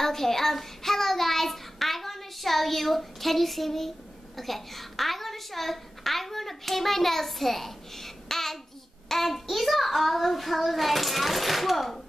Okay, um, hello guys. I'm gonna show you. Can you see me? Okay, I'm gonna show. I'm gonna paint my nails today, and and these are all the colors I have. Whoa!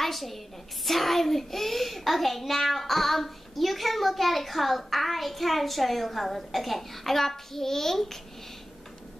I'll show you next time. okay, now um, you can look at a color. I can show you colors. Okay, I got pink.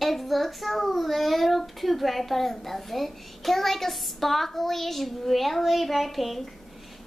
It looks a little too bright, but I love it. Here's like a sparkly, really bright pink.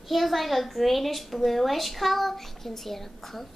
Here's like a greenish bluish color. You can see it up close.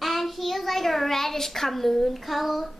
And here's like a reddish camoon color.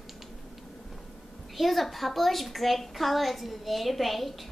Here's a purplish gray color. It's a little bright.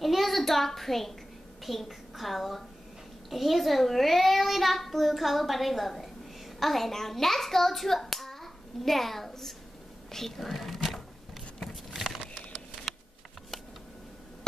And here's a dark pink, pink color. And here's a really dark blue color, but I love it. Okay, now let's go to uh, nails.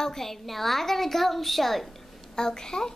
Okay, now I'm gonna go and show you. Okay.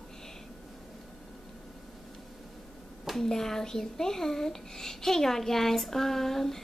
Now here's my hand. Hang on, guys. Um.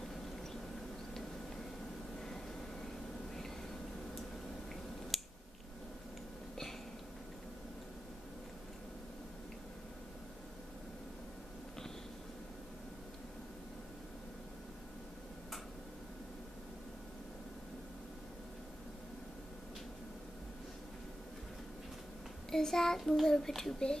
Is that a little bit too big?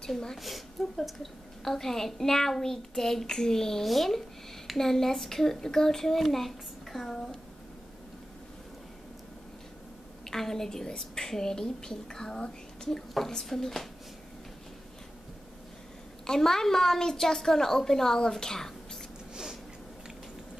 Too much? Nope, that's good. Okay, now we did green. Now let's go to the next color. I'm gonna do this pretty pink color. Can you open this for me? And my mom is just gonna open all of the caps.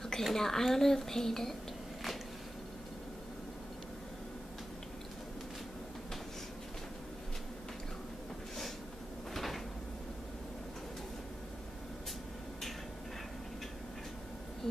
Okay, now I'm gonna paint it.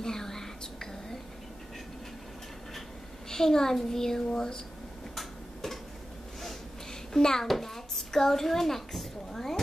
Now that's good. Hang on, viewers. Now let's go to the next one.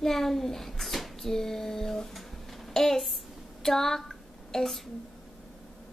Now let's do it's dark, it's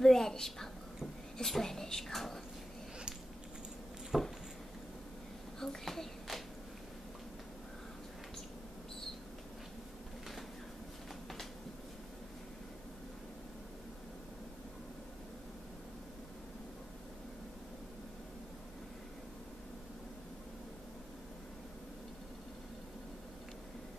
reddish purple. It's reddish color. Okay.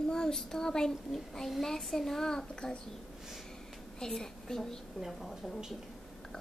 Mom, stop! I'm I'm messing up because you. I said maybe. Nail polish on the cheek. Oh.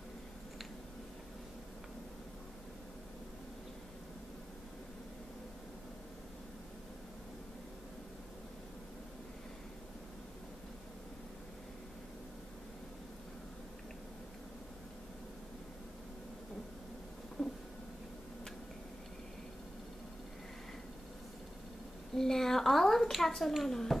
Now all of the caps are not on.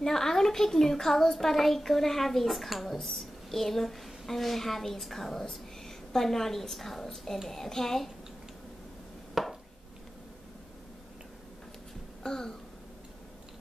Now I'm gonna pick new colors, but I'm gonna have these colors. In I'm gonna have these colors, but not these colors in it. Okay? Oh.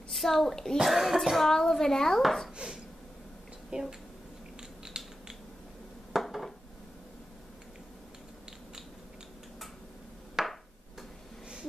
So you're gonna do all of it else? Yeah.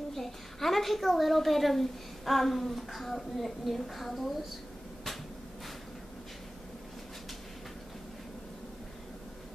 Okay. Pick a little bit of um col- new colors.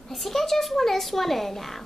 I think I just want this one in now.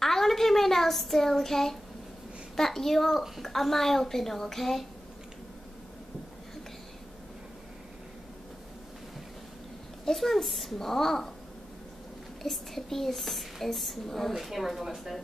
I want to paint my nails still, okay? But you all, on my open door, okay? Okay. This one's small. This tippy is is small. Oh, the camera's almost dead.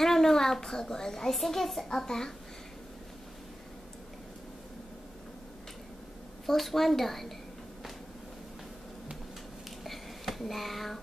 I don't know how plug was. I think it's about. First one done. Now.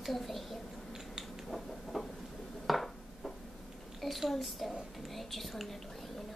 It's over here. This one's still open. I just wanted to let you know.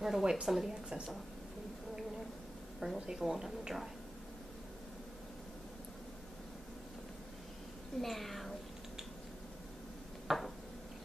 Or to wipe some of the excess off. Or it'll take a long time to dry. Now,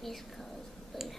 these colors blue.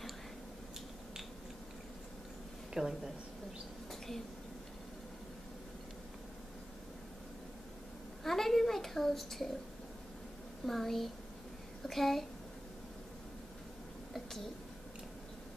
Go like this first. Okay. How do I do my toes too, Molly? Okay. Okay.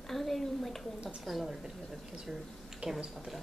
How do I do my toes? That's for another video though, because your camera's about to die.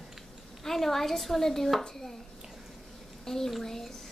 I know. I just want to do it today. Anyways,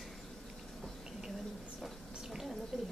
Okay, go ahead and start, start end the video.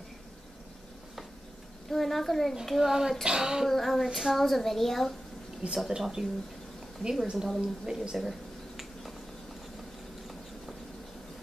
we're not gonna do on my toes. On my toes a video. You still have to talk to your viewers and tell them the video's over.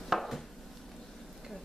Go ahead.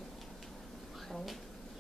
Show,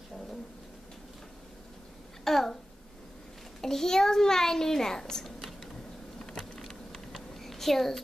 show them. Oh, here's my new nose. Here's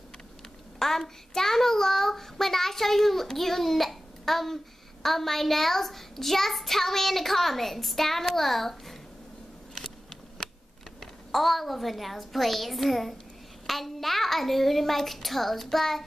um down below when I show you you um um my nails. Just tell me in the comments down below. All of the nails, please. and now I'm doing my toes, but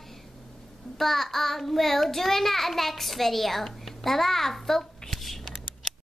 but um we'll do it in the next video. Bye bye, folks.